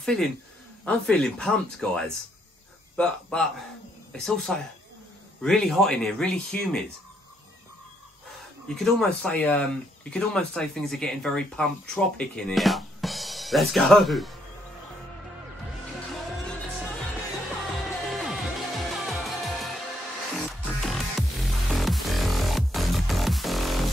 feeling, I'm feeling pumped, guys. But but it's also really hot in here, really humid. You could almost say um, you could almost say things are getting very pumptropic in here. Let's go.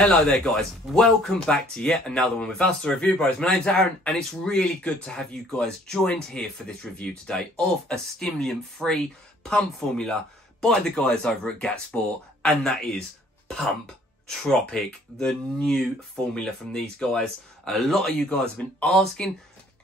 Hello there guys, welcome back to yet another one with us, the Review Bros. My name's Aaron and it's really good to have you guys joined here for this review today of a stimulant-free pump formula by the guys over at GAT Sport and that is Pump Tropic, the new formula from these guys. A lot of you guys have been asking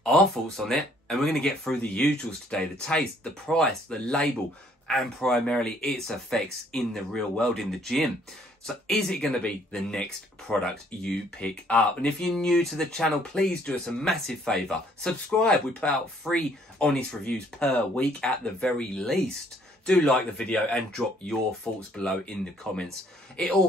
our thoughts on it and we're going to get through the usuals today, the taste, the price, the label and primarily its effects in the real world, in the gym. So is it going to be the next product you pick up? And if you're new to the channel, please do us a massive favour. Subscribe. We put out free honest reviews per week at the very least. Do like the video and drop your thoughts below in the comments. It all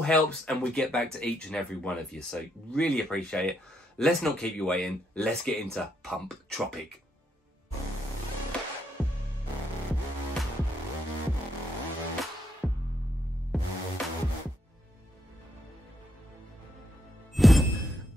helps and we get back to each and every one of you. So really appreciate it. Let's not keep you waiting. Let's get into Pump Tropic.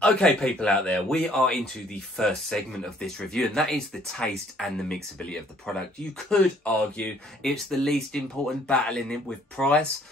Okay, people out there, we are into the first segment of this review, and that is the taste and the mixability of the product. You could argue it's the least important battle in it with price,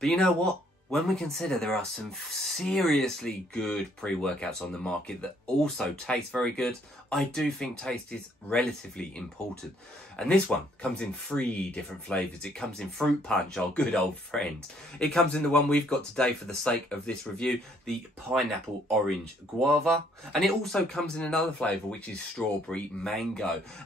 but you know what? When we consider there are some seriously good pre-workouts on the market that also taste very good, I do think taste is relatively important. And this one comes in three different flavours. It comes in Fruit Punch, our good old friend. It comes in the one we've got today for the sake of this review, the Pineapple Orange Guava. And it also comes in another flavour, which is Strawberry Mango.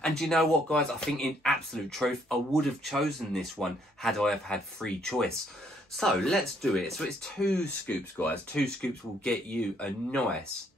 And you know what, guys? I think in absolute truth, I would have chosen this one had I have had free choice. So let's do it. So it's two scoops, guys. Two scoops will get you a nice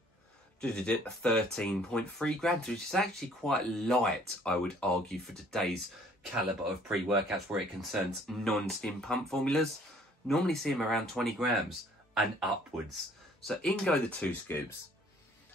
13.3 grams, which is actually quite light, I would argue, for today's calibre of pre-workouts where it concerns non-stim pump formulas. Normally see them around 20 grams and upwards. So in go the two scoops.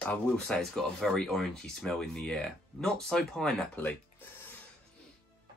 I will say it's got a very orangey smell in the air. Not so pineapple-y.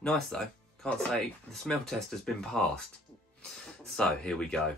Nice though. Can't say the smell test has been passed. So here we go.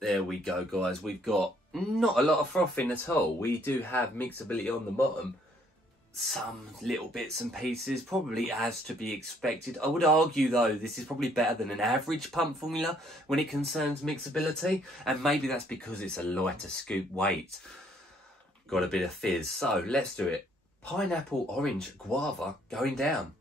There we go, guys. We've got not a lot of frothing at all. We do have mixability on the bottom. Some little bits and pieces, probably as to be expected. I would argue, though, this is probably better than an average pump formula when it concerns mixability. And maybe that's because it's a lighter scoop weight. Got a bit of fizz. So, let's do it. Pineapple, orange, guava going down.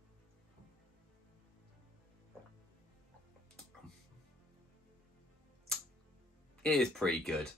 it is pretty good.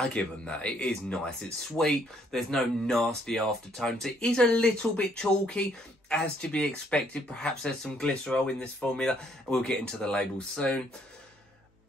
I give them that. It is nice. It's sweet. There's no nasty aftertones. It is a little bit chalky, as to be expected. Perhaps there's some glycerol in this formula. We'll get into the label soon.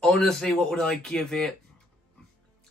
Honestly, what would I give it?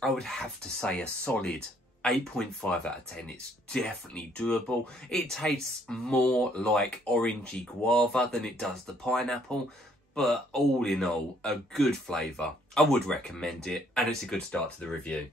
I would have to say a solid 8.5 out of 10. It's definitely doable. It tastes more like orangey guava than it does the pineapple. But all in all, a good flavour. I would recommend it, and it's a good start to the review.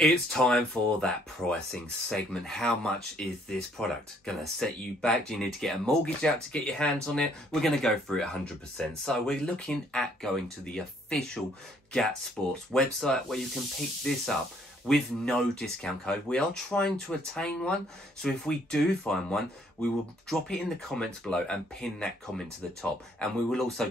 It's time for that pricing segment. How much is this product going to set you back? Do you need to get a mortgage out to get your hands on it? We're going to go through it 100%. So we're looking at going to the official GAT Sports website where you can pick this up with no discount code. We are trying to attain one. So if we do find one, we will drop it in the comments below and pin that comment to the top. And we will also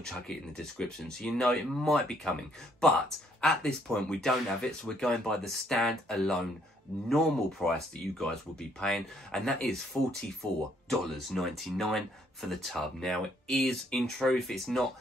chuck it in the description. So you know it might be coming. But at this point, we don't have it, so we're going by the stand-alone normal price that you guys will be paying, and that is $44.99 for the tub. Now, it is, in truth, it's not...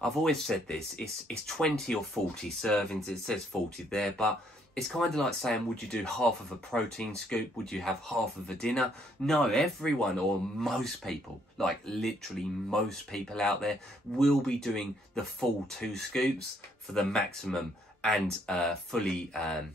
I've always said this, it's, it's 20 or 40 servings, it says 40 there, but it's kind of like saying, would you do half of a protein scoop? Would you have half of a dinner? No, everyone or most people, like literally most people out there, will be doing the full two scoops for the maximum and uh, fully um,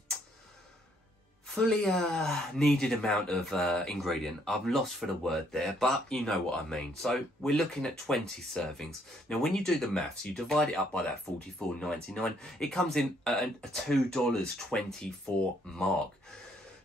fully uh, needed amount of uh, ingredient. I'm lost for the word there, but you know what I mean. So we're looking at 20 servings. Now, when you do the maths, you divide it up by that 44.99. It comes in at a $2.24 mark.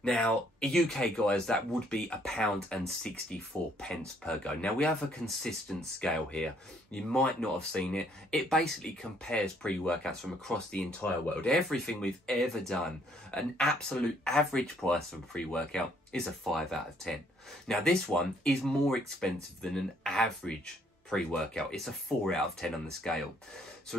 Now, UK guys, that would be a pound and 64 pence per go. Now, we have a consistent scale here. You might not have seen it. It basically compares pre-workouts from across the entire world. Everything we've ever done, an absolute average price of a pre-workout is a 5 out of 10. Now, this one is more expensive than an average pre-workout. It's a 4 out of 10 on the scale. So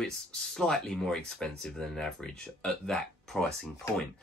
it's slightly more expensive than an average at that pricing point.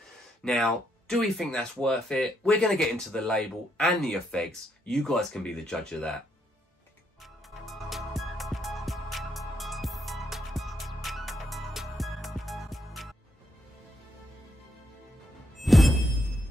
Now, do we think that's worth it? We're going to get into the label and the effects. You guys can be the judge of that.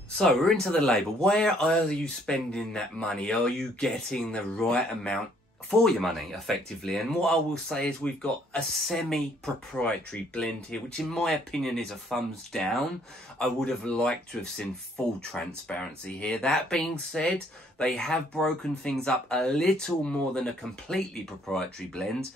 So we're into the label. Where are you spending that money? Are you getting the right amount for your money effectively. And what I will say is we've got a semi-proprietary blend here which in my opinion is a thumbs down. I would have liked to have seen full transparency here. That being said they have broken things up a little more than a completely proprietary blend.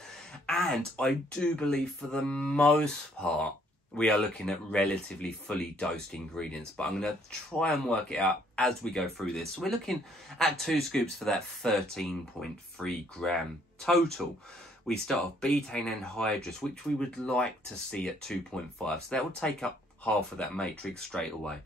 And I do believe for the most part we are looking at relatively fully dosed ingredients, but I'm going to try and work it out as we go through this. So we're looking at two scoops for that 13.3 gram total. We start off betaine anhydrous, which we would like to see at 2.5. So that will take up half of that matrix straight away.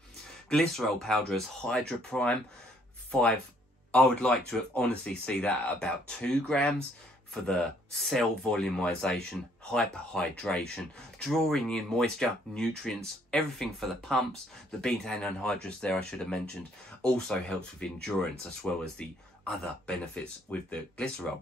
Glycerol powder as HydroPrime, 5. I would like to honestly see that at about 2 grams for the cell volumization, hyperhydration, drawing in moisture, nutrients, everything for the pumps. The betaine anhydrous there I should have mentioned also helps with endurance as well as the other benefits with the glycerol.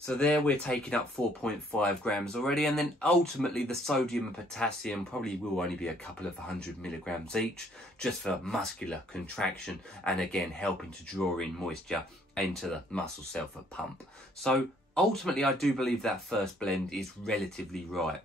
So there we're taking up 4.5 grams already and then ultimately the sodium and potassium probably will only be a couple of hundred milligrams each just for muscular contraction and again helping to draw in moisture into the muscle cell for pump. So ultimately, I do believe that first blend is relatively right.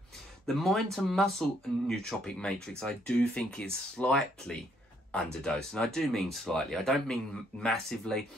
The mind to muscle nootropic matrix, I do think is slightly underdosed. And I do mean slightly, I don't mean massively.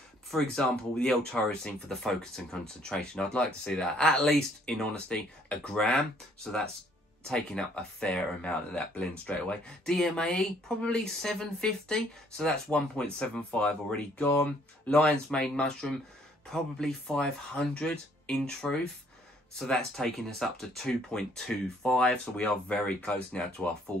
For example, the L-tyrosine for the focus and concentration, I'd like to see that at least, in honesty, a gram. So that's taking up a fair amount of that blend straight away. DMAE, probably 750. So that's 1.75 already gone. Lion's mane mushroom, probably 500 in truth. So that's taking us up to 2.25. So we are very close now to our full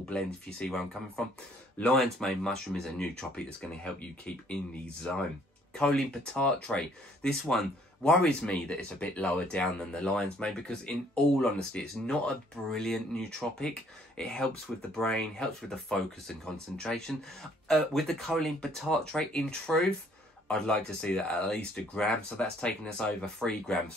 blend, if you see where I'm coming from. Lion's Mane Mushroom is a nootropic that's going to help you keep in the zone. Choline Bitartrate. This one worries me that it's a bit lower down than the Lion's Mane because in all honesty, it's not a brilliant nootropic. It helps with the brain, helps with the focus and concentration. Uh, with the Choline Bitartrate, in truth, I'd like to see that at least a gram, so that's taking us over three grams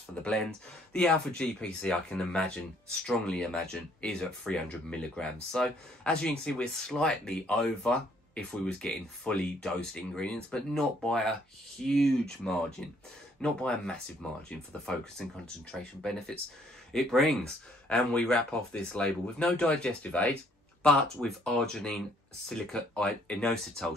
for the blend. The Alpha GPC, I can imagine, strongly imagine, is at 300 milligrams. So as you can see, we're slightly over if we was getting fully dosed ingredients, but not by a huge margin, not by a massive margin for the focus and concentration benefits it brings. And we wrap off this label with no digestive aid, but with arginine silicate inositol,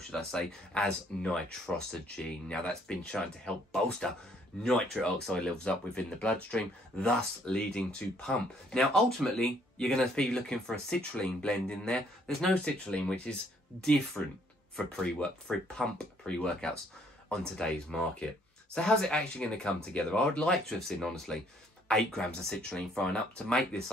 should I say, as Nitrosigine. Now that's been shown to help bolster nitric oxide levels up within the bloodstream, thus leading to pump. Now ultimately, you're going to be looking for a citrulline blend in there. There's no citrulline, which is different for pre-work, for pump pre-workouts on today's market. So how's it actually going to come together? I would like to have seen, honestly, 8 grams of citrulline thrown up to make this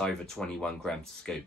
over 21 grams a scoop.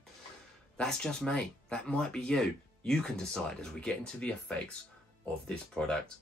That's just me. That might be you. You can decide as we get into the effects of this product.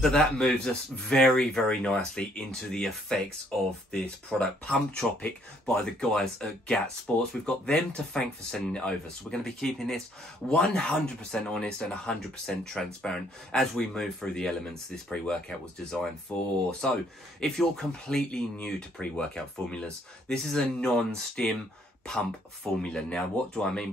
So that moves us very, very nicely into the effects of this product, Pumptropic by the guys at GAT Sports. We've got them to thank for sending it over. So we're going to be keeping this 100% honest and 100% transparent as we move through the elements this pre-workout was designed for. So if you're completely new to pre-workout formulas, this is a non-stim pump formula. Now, what do I mean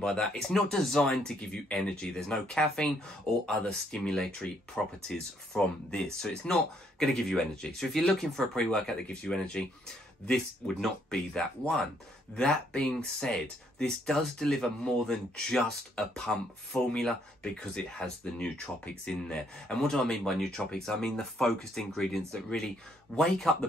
by that? It's not designed to give you energy. There's no caffeine or other stimulatory properties from this. So it's not going to give you energy. So if you're looking for a pre-workout that gives you energy, this would not be that one. That being said, this does deliver more than just a pump formula because it has the nootropics in there. And what do I mean by nootropics? I mean the focused ingredients that really wake up the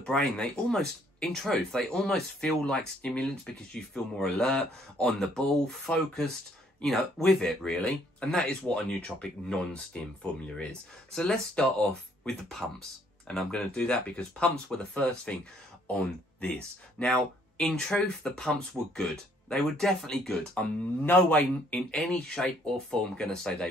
brain. They almost, in truth, they almost feel like stimulants because you feel more alert, on the ball, focused, you know, with it really. And that is what a nootropic non-stim formula is. So let's start off with the pumps. And I'm going to do that because pumps were the first thing on this. Now, in truth, the pumps were good. They were definitely good. I'm no way in any shape or form going to say they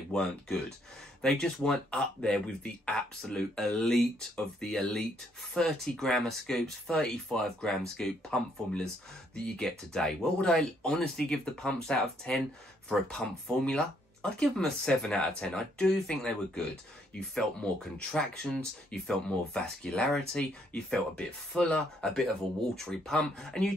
weren't good. They just weren't up there with the absolute elite of the elite 30 gram scoops, 35 gram scoop pump formulas that you get today. What would I honestly give the pumps out of 10 for a pump formula? I'd give them a 7 out of 10. I do think they were good. You felt more contractions, you felt more vascularity, you felt a bit fuller, a bit of a watery pump, and you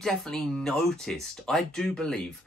definitely noticed, I do believe,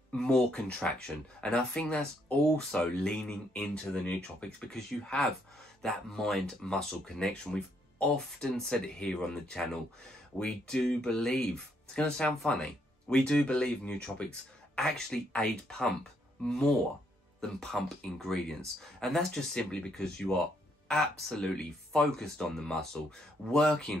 more contraction. And I think that's also leaning into the nootropics because you have that mind-muscle connection. We've often said it here on the channel. We do believe, it's going to sound funny, we do believe nootropics actually aid pump more than pump ingredients. And that's just simply because you are absolutely focused on the muscle, working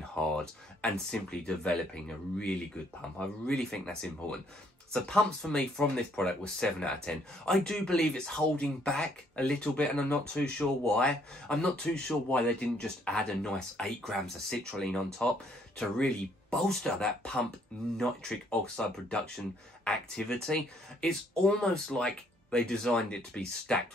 hard, and simply developing a really good pump. I really think that's important. So pumps for me from this product was 7 out of 10. I do believe it's holding back a little bit and I'm not too sure why. I'm not too sure why they didn't just add a nice 8 grams of citrulline on top to really bolster that pump nitric oxide production activity. It's almost like they designed it to be stacked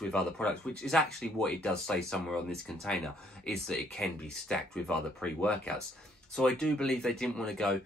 with other products, which is actually what it does say somewhere on this container, is that it can be stacked with other pre-workouts. So I do believe they didn't want to go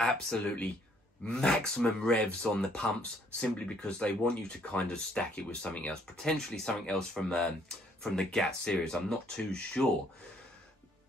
absolutely maximum revs on the pumps simply because they want you to kind of stack it with something else, potentially something else from um, from the GAT series. I'm not too sure.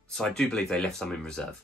So I do believe they left some in reserve.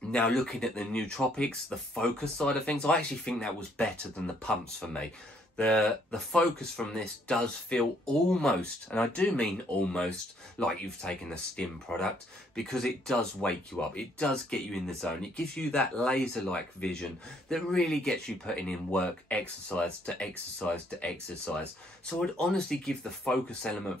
Now looking at the nootropics, the focus side of things, I actually think that was better than the pumps for me the the focus from this does feel almost and i do mean almost like you've taken a stim product because it does wake you up. It does get you in the zone. It gives you that laser like vision that really gets you putting in work exercise to exercise to exercise. So i'd honestly give the focus element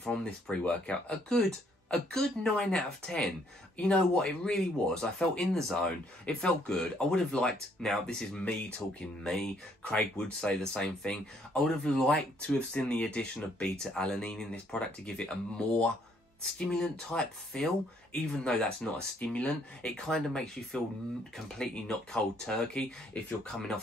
from this pre-workout a good a good 9 out of 10. You know what, it really was. I felt in the zone. It felt good. I would have liked, now this is me talking me, Craig would say the same thing. I would have liked to have seen the addition of beta alanine in this product to give it a more stimulant type feel even though that's not a stimulant it kind of makes you feel completely not cold turkey if you're coming off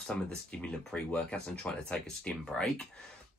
some of the stimulant pre-workouts and trying to take a stim break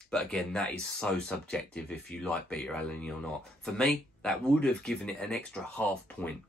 but again, that is so subjective if you like beta alanine or not. For me, that would have given it an extra half point.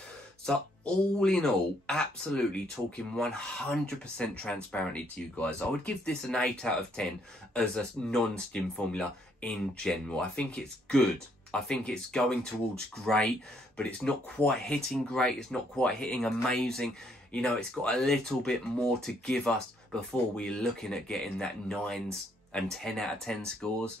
So all in all, absolutely talking 100% transparently to you guys, I would give this an 8 out of 10 as a non-stim formula in general. I think it's good. I think it's going towards great, but it's not quite hitting great. It's not quite hitting amazing. You know, it's got a little bit more to give us before we're looking at getting that nines and 10 out of 10 scores.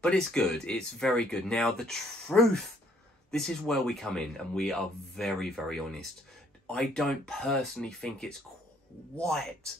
But it's good. It's very good. Now, the truth, this is where we come in and we are very, very honest. I don't personally think it's quite,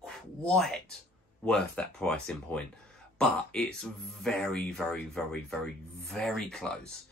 quite worth that pricing point. But it's very, very, very, very, very close.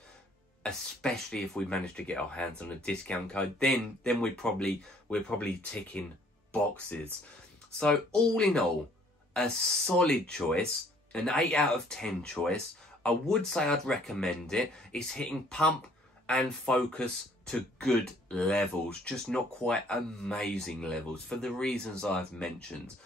Especially if we manage to get our hands on a discount code, then then we probably we're probably ticking boxes. So all in all, a solid choice, an 8 out of 10 choice. I would say I'd recommend it. It's hitting pump and focus to good levels, just not quite amazing levels for the reasons I've mentioned.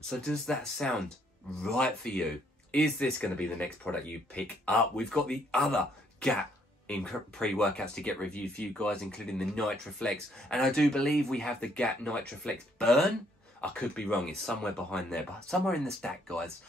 So does that sound right for you? Is this going to be the next product you pick up? We've got the other GAT in pre-workouts to get reviewed for you guys, including the Nitroflex. And I do believe we have the GAT Nitroflex Burn I could be wrong. It's somewhere behind there, but somewhere in the stack, guys.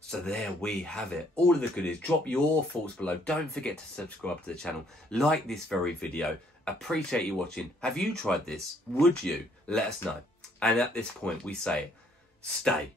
So there we have it. All of the goodies. Drop your thoughts below. Don't forget to subscribe to the channel. Like this very video. Appreciate you watching. Have you tried this? Would you? Let us know. And at this point, we say stay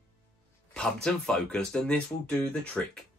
pumped and focused, and this will do the trick